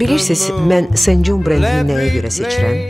Bilirsiniz, mən St. John brendini nəyə görə seçirəm?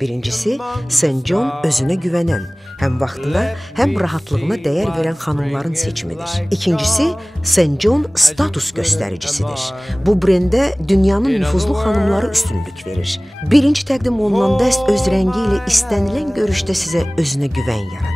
Birincisi, St. John özünə güvənən, həm vaxtına, həm rahatlığına dəyər verən xanımların seçimidir. İkincisi, St. John status göstəricisidir. Bu brendə dünyanın nüfuzlu xanımları üstünlük verir. Birinci təqdim olunan dəst öz rəngi ilə istənilən görüşdə sizə özünə güvən yaradacaq.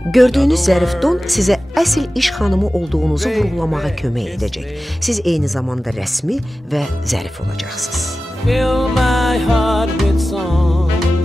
Gördüyünüz zərif don sizə əsl iş xanımı olduğunuzu vurğulamağa kömək edəcək. Siz eyni zamanda rəsmi və zərif olacaqsınız.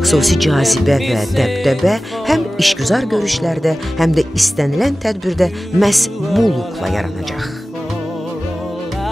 Xüsusi cazibə və dəbdəbə həm işgüzar görüşlərdə, həm də istənilən tədbirdə məhz bu lukla yaranacaq.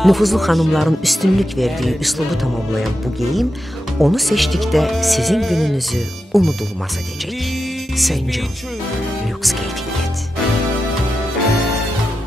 Nüfuzlu xanımların üstünlük verdiyi üslubu tamamlayan bu geyim onu seçdikdə sizin gününüzü unudulmaz edəcək. St. John,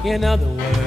In other words,